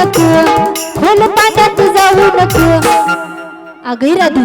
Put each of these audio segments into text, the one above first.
खोल पाण्यात जाऊ नको. अगै राधू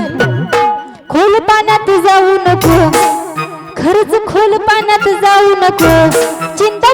खोल पाण्यात जाऊ नको. खरच खोल पाण्यात जाऊ नको. चिंता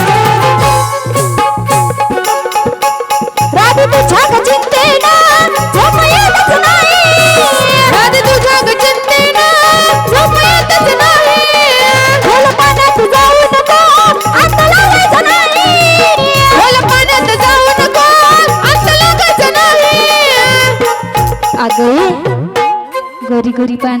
গরি গরি পান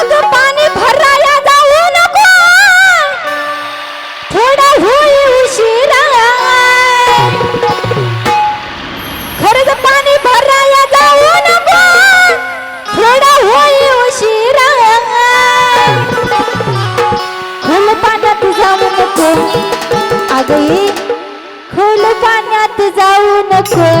okay.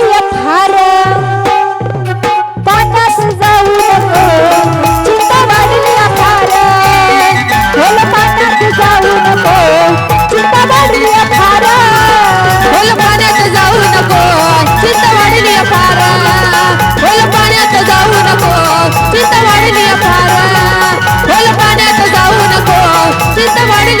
சித்த வாடில